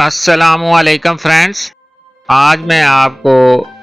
असलकम फ्रेंड्स आज मैं आपको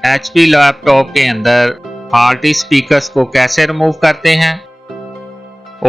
एच पी लैपटॉप के अंदर फाल्टी स्पीकर्स को कैसे रिमूव करते हैं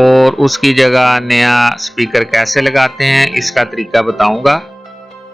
और उसकी जगह नया स्पीकर कैसे लगाते हैं, इसका तरीका बताऊँगा।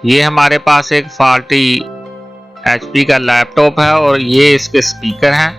ये हमारे पास एक फाल्टी एच पी का लैपटॉप है और ये इसके स्पीकर हैं।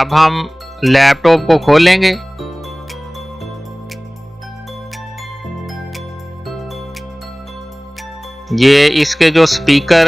अब हम लैपटॉप को खोलेंगे। ये इसके जो स्पीकर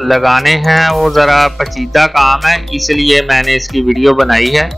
लगाने हैं, वो ज़रा पचीदा काम है, इसलिए मैंने इसकी वीडियो बनाई है।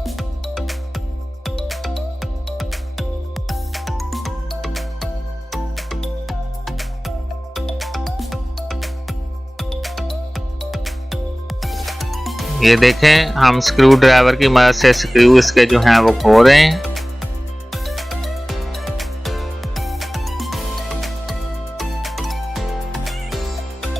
ये देखें, हम स्क्रू ड्राइवर की मदद से स्क्रू इसके जो हैं, वो खो रहे हैं।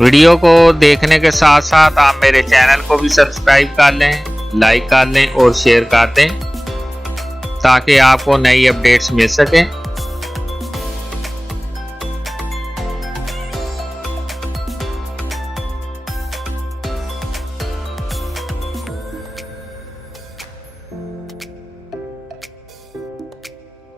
वीडियो को देखने के साथ साथ आप मेरे चैनल को भी सब्सक्राइब कर लें लाइक कर लें और शेयर कर दें, ताकि आपको नई अपडेट्स मिल सकें।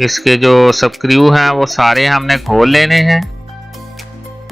इसके जो स्क्रू हैं, वो सारे हमने खोल लेने हैं।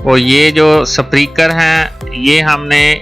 और ये जो स्पीकर हैं, ये हमने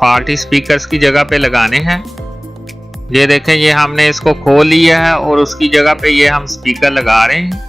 फाल्टी स्पीकर्स की जगह पे लगाने हैं। ये देखें, ये हमने इसको खोल लिया है और उसकी जगह पे ये हम स्पीकर लगा रहे हैं।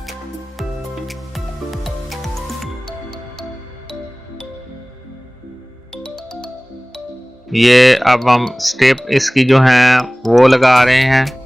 ये अब हम स्टेप इसकी जो हैं, वो लगा रहे हैं।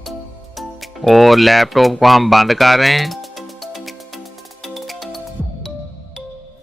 और लैपटॉप को हम बंद कर रहे हैं।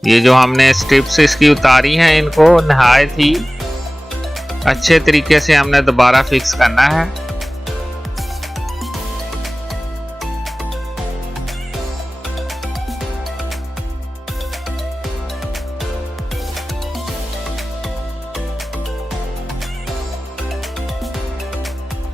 ये जो हमने स्ट्रिप्स इसकी उतारी हैं, इनको नहायत ही अच्छे तरीके से हमने दोबारा फिक्स करना है।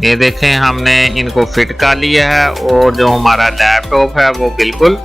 ये देखें, हमने इनको फिट कर लिया है और जो हमारा लैपटॉप है वो बिल्कुल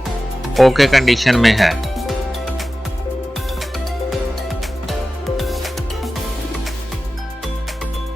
ओके कंडीशन में है।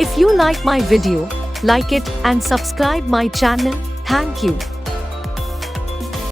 If you like my video like it and subscribe my channel thank you